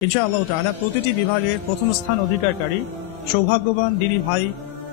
ইনশা আল্লাহ তাআলা প্রতিটি বিভাগে প্রথম স্থান অধিকারকারী, সৌভাগ্যবান দিনী ভাই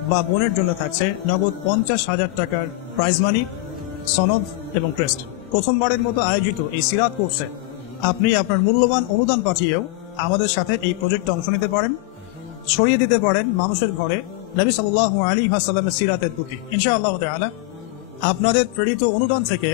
বা বোনের জন্য থাকছে নগদ পঞ্চাশ হাজার টাকার প্রাইজ মানি সনদ এবং ক্রেস্ট প্রথমবারের মতো আয়োজিত এই সিরাত কোর্সে আপনি আপনার মূল্যবান অনুদান পাঠিয়েও আমাদের সাথে এই প্রজেক্টে অংশ নিতে পারেন, ছড়িয়ে দিতে পারেন মানুষের ঘরে নবী সাল্লাহ আলী হাসাল্লামের সিরাতের দুটি ইনশা আল্লাহ তাআলা আপনাদের প্রেরিত অনুদান থেকে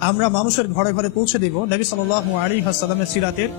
আমরা মানুষের ঘরে ঘরে পৌঁছে দিব নবী সাল্লাহ আলী হাসাল্লামের সিরাতের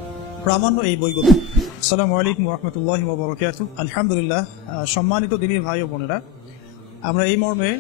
প্রামাণ্য এই বইগুলো আসসালামু আলাইকুম রহমতুল্লাহ বরকাত আলহামদুলিল্লাহ সম্মানিত দিনী ভাই ও বোনেরা, আমরা এই মর্মে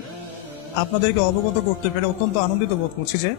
আপনাদেরকে অবগত করতে পেরে অত্যন্ত আনন্দিত বোধ করছি যে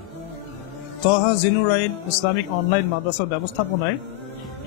তহা জিনুর আইন ইসলামিক অনলাইন মাদ্রাসার ব্যবস্থাপনায়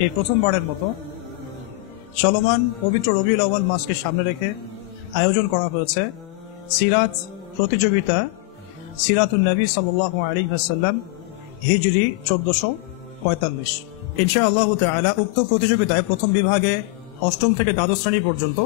এই প্রথমবারের মতো চলমান পবিত্র রবিউল আউ্বাল মাসকে সামনে রেখে আয়োজন করা হয়েছে সিরাত প্রতিযোগিতা সিরাতুল নবী সাল্লাহ আলী হাসাল্লাম হিজরি চোদ্দশো পঁয়তাল্লিশ ইনশা আল্লাহ তালা উক্ত প্রতিযোগিতায় প্রথম বিভাগে অষ্টম থেকে দ্বাদশ শ্রেণি পর্যন্ত,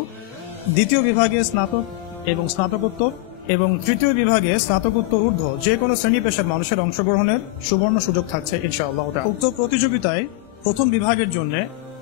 দ্বিতীয় বিভাগে স্নাতক এবং স্নাতকোত্তর এবং তৃতীয় বিভাগে স্নাতকোত্তর ঊর্ধ্ব যে কোনো শ্রেণি পেশার মানুষের অংশগ্রহণের সুবর্ণ সুযোগ থাকছে ইনশাআল্লাহ। উক্ত প্রতিযোগিতায় প্রথম বিভাগের জন্য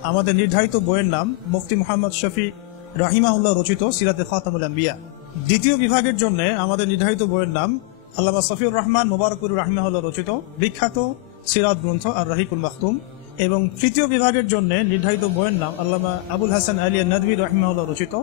আমাদের নির্ধারিত বইয়ের নাম মুফতি মোহাম্মদ শফি রাহিমাহুল্লাহ রচিত সিরাতে ফাতামুল আম্বিয়া দ্বিতীয় বিভাগের জন্য আমাদের নির্ধারিত বইয়ের নাম আল্লামা সফিউর রহমান মোবারকুর রাহিমাহুল্লাহ রচিত বিখ্যাত সিরাত গ্রন্থ আর রাহিকুল মাহতুম এবং তৃতীয় বিভাগের জন্য নির্ধারিত বইয়ের নাম আল্লামা আবুল হাসান আলিয়া নদী রাহিমাহুল্লাহ রচিত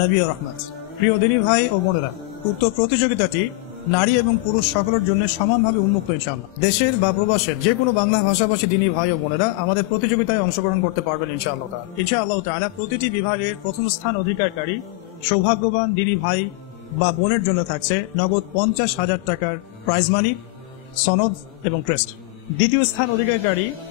নবী ও রহমত। প্রিয় দিনী ভাই ও বোনেরা, উক্ত প্রতিযোগিতাটি নারী এবং পুরুষ সকলের জন্য সমানভাবে উন্মুক্ত, ইনশাআল্লাহ। দেশের বা প্রবাসের যে কোনো বাংলা ভাষাভাষী দিনী ভাই ও বোনেরা আমাদের প্রতিযোগিতায় অংশগ্রহণ করতে পারবেন, ইনশাআল্লাহ। ইনশাআল্লাহ তাআলা প্রতিটি বিভাগের প্রথম স্থান অধিকারকারী, সৌভাগ্যবান দিনী ভাই বা বোনের জন্য থাকছে নগদ পঞ্চাশ হাজার টাকার প্রাইজ মানি সনদ এবং ক্রেস্ট দ্বিতীয় স্থান অধিকারকারী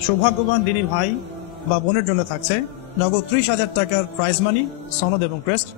সৌভাগ্যবান দিনী ভাই বা বোনের জন্য থাকছে নগদ ত্রিশ হাজার টাকার প্রাইজ মানি সনদ এবং ক্রেস্ট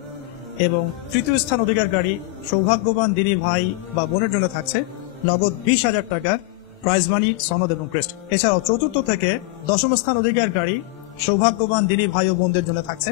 এবং তৃতীয় স্থান অধিকারকারী সৌভাগ্যবান দিনী ভাই বা বোনের জন্য থাকছে নগদ বিশ হাজার টাকার প্রাইজ মানি সনদ এবং ক্রেস্ট এছাড়াও চতুর্থ থেকে দশম স্থান অধিকারকারী সৌভাগ্যবান দিনী ভাই ও বোনদের জন্য থাকছে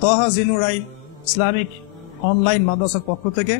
তহা জিনুর আইন ইসলামিক অনলাইন মাদ্রাসার পক্ষ থেকে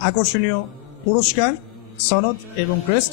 আকর্ষণীয় পুরস্কার, সনদ এবং ক্রেস্ট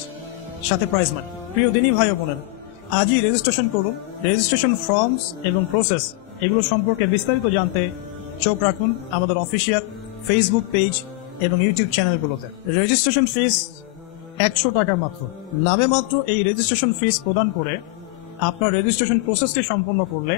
সাথে প্রাইজ মানি প্রিয় দিনী ভাই বোনেরা, আজই রেজিস্ট্রেশন করুন। রেজিস্ট্রেশন ফর্মস এবং প্রসেস এগুলো সম্পর্কে বিস্তারিত জানতে চোখ রাখুন আমাদের অফিসিয়াল ফেসবুক পেজ এবং ইউটিউব চ্যানেলগুলোতে রেজিস্ট্রেশন ফিস একশো টাকা মাত্র। নামে মাত্র এই রেজিস্ট্রেশন ফিস প্রদান করে আপনার রেজিস্ট্রেশন প্রসেসটি সম্পন্ন করলে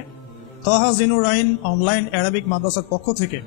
তহা জিনুর আইন অনলাইন অ্যারাবিক মাদ্রাসার পক্ষ থেকে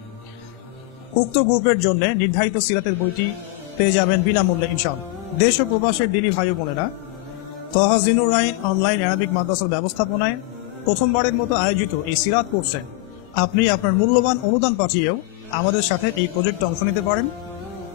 উক্ত গ্রুপের জন্য নির্ধারিত সিরাতের বইটি পেয়ে যাবেন বিনামূল্যে ইনশাআল্লাহ। দেশ ও প্রবাসের দিনী ভাই বোনেরা তহা জিনুর আইন অনলাইন অ্যারাবিক মাদ্রাসার ব্যবস্থাপনায় প্রথমবারের মতো আয়োজিত এই সিরাত কোর্সে আপনি আপনার মূল্যবান অনুদান পাঠিয়েও আমাদের সাথে এই প্রজেক্টে অংশ নিতে পারেন,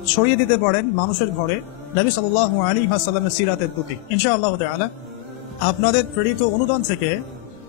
ছড়িয়ে দিতে পারেন মানুষের ঘরে নবী সাল্লাহ আলী হাসাল্লামের সিরাতের প্রতি ইনশা আল্লাহ তাআলা, আপনাদের প্রেরিত অনুদান থেকে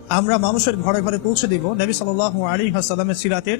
আমরা মানুষের ঘরে ঘরে পৌঁছে দিব নবী সাল্লাহ আলী হাসাল্লামের সিরাতের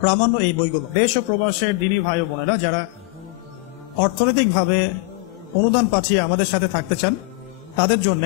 প্রামাণ্য এই বইগুলো। দেশ ও প্রবাসের দিনী ভাই বোনেরা যারা অর্থনৈতিকভাবে অনুদান পাঠিয়ে আমাদের সাথে থাকতে চান তাদের জন্য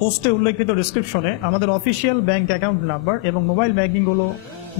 পোস্টে উল্লেখিত ডিসক্রিপশনে আমাদের অফিসিয়াল ব্যাংক অ্যাকাউন্ট নাম্বার এবং মোবাইল ব্যাংকিংগুলো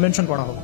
মেনশন করা হবে।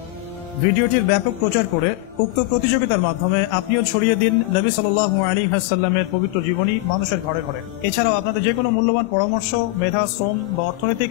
ভিডিওটির ব্যাপক প্রচার করে উক্ত প্রতিযোগিতার মাধ্যমে আপনিও ছড়িয়ে দিন নবী সাল্লাহ আলী হাসাল্লামের পবিত্র জীবনী মানুষের ঘরে ঘরে। এছাড়াও আপনাদের যে কোনো মূল্যবান পরামর্শ, মেধা, শ্রম বা অর্থনৈতিক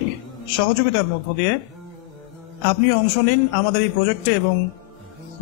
সহযোগিতার মধ্য দিয়ে আপনিও অংশ নিন আমাদের এই প্রজেক্টে এবং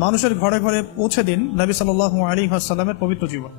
মানুষের ঘরে ঘরে পৌঁছে দিন নবী সাল্লাহ আলী হাসাল্লামের পবিত্র জীবন।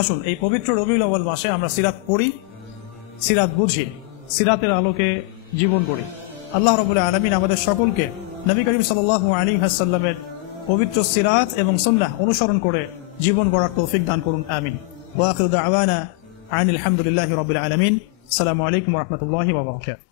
আসুন, এই পবিত্র রবিউল আউ্বাল মাসে আমরা সিরাত পড়ি সিরাত বুঝি, সিরাতের আলোকে জীবন করি আল্লাহ রবুল্লাহ আলমিন আমাদের সকলকে নবী করিম সাল্লাহ আলী হাসাল্লামের পবিত্র সিরাত এবং সন্ন্যাহ অনুসরণ করে জীবন গড়ার তৌফিক দান করুন, আমিন। ওয়াকুদ আওয়ানা আইন আলহামদুলিল্লাহ রবিল আলমিন। আসসালামু আলাইকুম রহমতুল্লাহ বাবরকাত